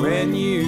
When you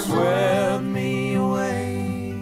swept me away,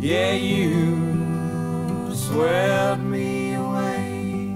yeah, you swept me away.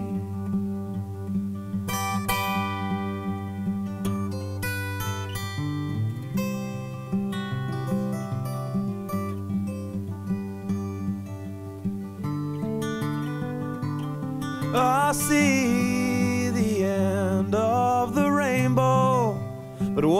I see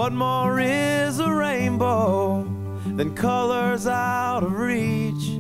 what more is a rainbow than colors out of reach?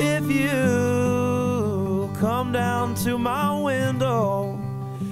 If you come down to my window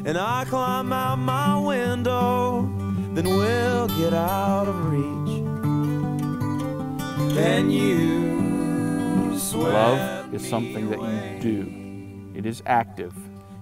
and I climb out my window, then we'll get out of reach. And you. Love is something that you do. It is active.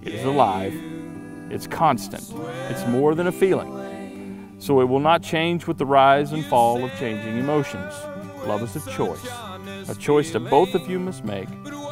It is alive. It's constant. It's more than a feeling. So it will not change with the rise and fall of changing emotions. Love is a choice. A choice that both of you must make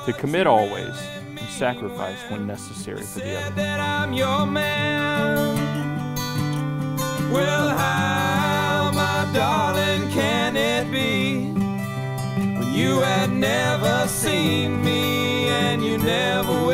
to commit always and sacrifice when necessary for the other. that I'm your man. Well, how, my darling, can it be when you had never seen me and you never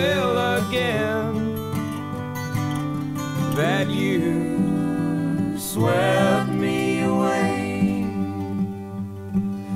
swept me away.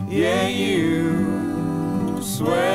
Yeah, you swept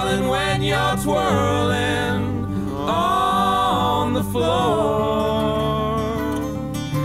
darling, when you're twirling on the floor.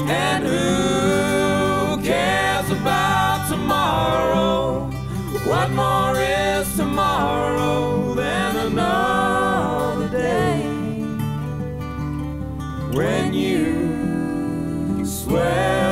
And who cares about tomorrow? What more is tomorrow than another day? When you swept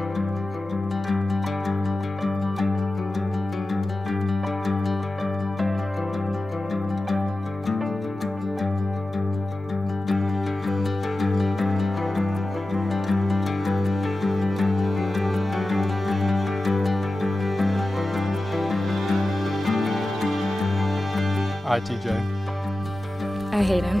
I, TJ, I, Hayden,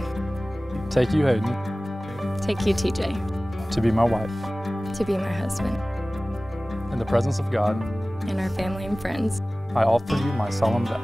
take you, Hayden, take you, TJ, to be my wife. to be my husband. In the presence of God, And our family and friends, I offer you my solemn vow.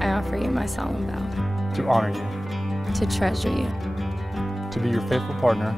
I offer you my solemn vow. To honor you, to treasure you. To be your faithful partner.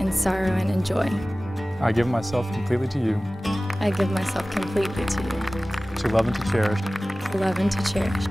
in sorrow and in joy. I give myself completely to you, I give myself completely to you, to love and to cherish. To love and to cherish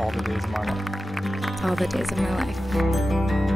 all the days of my life. all the days of my life.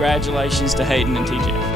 Congratulations to Hayden and TJ.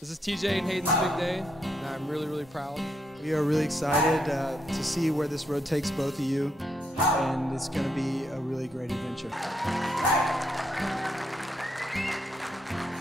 This is TJ and Hayden's big day, and I'm really, really proud. We are really excited uh, to see where this road takes both of you, and it's going to be a really great adventure.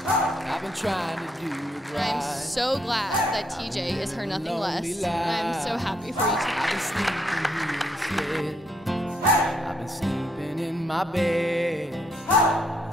I've been trying to do it right. I'm so glad that TJ is her nothing less. I'm so happy for you I've been sleeping here instead. I've been sleeping in my bed.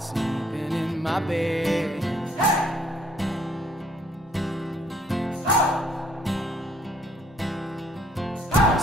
Sleeping in my bed.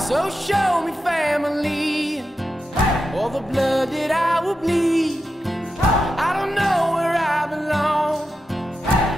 So show me family, all the blood that I will bleed. I don't know where I belong.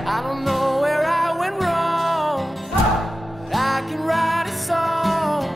I don't know where I went wrong. But I can write a song.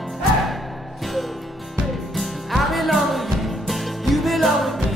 I belong with you, you belong with me,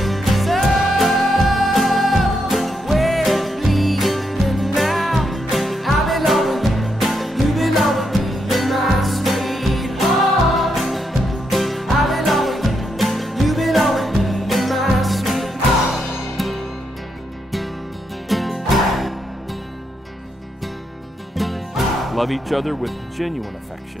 Love each other with genuine affection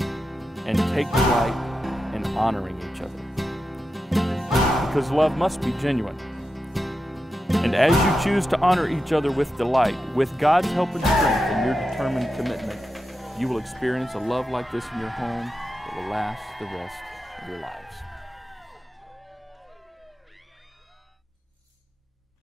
and take delight in honoring each other. Because love must be genuine. And as you choose to honor each other with delight, with God's help and strength and your determined commitment, you will experience a love like this in your home that will last the rest of your lives.